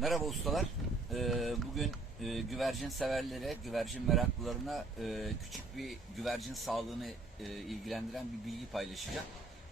Merhaba ustalar. Ee, bugün e, güvercin severlere, güvercin meraklılarına e, küçük bir güvercin sağlığını e, ilgilendiren bir bilgi paylaşacağım.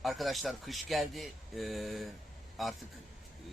Arkadaşlar kış geldi. Artık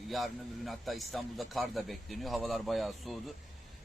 yarın öbür gün hatta İstanbul'da kar da bekleniyor. Havalar bayağı soğudu.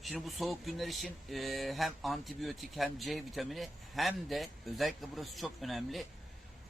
Şimdi bu soğuk günler için hem antibiyotik hem C vitamini hem de özellikle burası çok önemli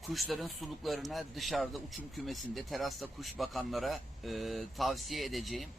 kuşların suluklarına dışarıda uçum kümesinde terasta kuş bakanlara e, tavsiye edeceğim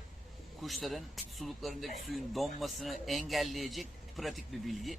kuşların suluklarındaki suyun donmasını engelleyecek pratik bir bilgi.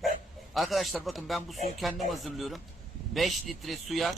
Arkadaşlar bakın ben bu suyu kendim hazırlıyorum. 5 litre suya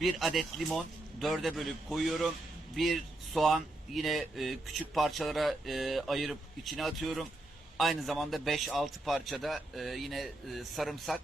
bir adet limon dörde bölüp koyuyorum. Bir soğan yine e, küçük parçalara e, ayırıp içine atıyorum. Aynı zamanda 5-6 parçada e, yine sarımsak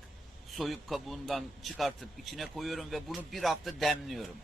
soyup kabuğundan çıkartıp içine koyuyorum ve bunu bir hafta demliyorum.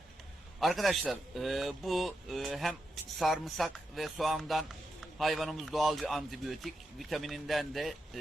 Arkadaşlar bu hem sarımsak ve soğandan hayvanımız doğal bir antibiyotik vitamininden de e,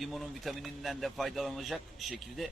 limonun vitamininden de faydalanacak şekilde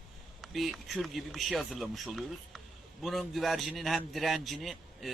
bir kür gibi bir şey hazırlamış oluyoruz. Bunun güvercinin hem direncini e,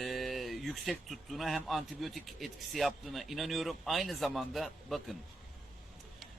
yüksek tuttuğuna hem antibiyotik etkisi yaptığına inanıyorum. Aynı zamanda bakın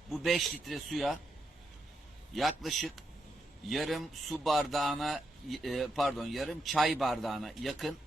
bu 5 litre suya yaklaşık yarım su bardağına e, pardon yarım çay bardağına yakın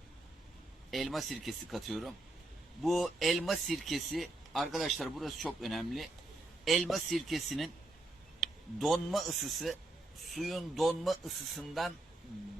elma sirkesi katıyorum. Bu elma sirkesi arkadaşlar burası çok önemli. Elma sirkesinin donma ısısı suyun donma ısısından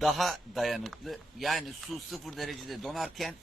daha dayanıklı. Yani su sıfır derecede donarken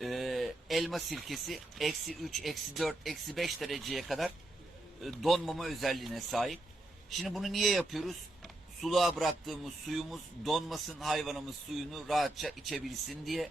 e, elma sirkesi eksi 3, eksi 4, eksi 5 dereceye kadar e, donmama özelliğine sahip. Şimdi bunu niye yapıyoruz? Suluğa bıraktığımız suyumuz donmasın, hayvanımız suyunu rahatça içebilsin diye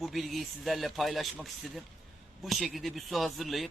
bu bilgiyi sizlerle paylaşmak istedim. Bu şekilde bir su hazırlayıp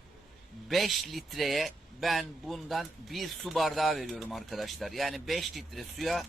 5 litreye ben bundan bir su bardağı veriyorum arkadaşlar. Yani 5 litre suya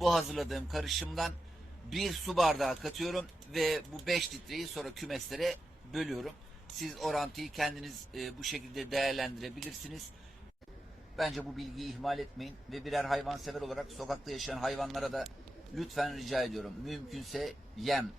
bu hazırladığım karışımdan bir su bardağı katıyorum ve bu 5 litreyi sonra kümeslere bölüyorum. Siz orantıyı kendiniz e, bu şekilde değerlendirebilirsiniz. Bence bu bilgiyi ihmal etmeyin ve birer hayvansever olarak sokakta yaşayan hayvanlara da lütfen rica ediyorum. Mümkünse yem,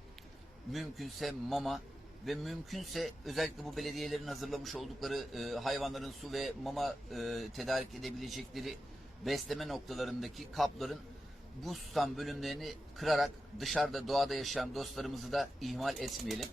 mümkünse mama ve mümkünse özellikle bu belediyelerin hazırlamış oldukları e, hayvanların su ve mama e, tedarik edebilecekleri besleme noktalarındaki kapların buz tutan bölümlerini kırarak dışarıda doğada yaşayan dostlarımızı da ihmal etmeyelim.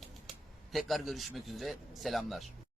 Tekrar görüşmek üzere. Selamlar.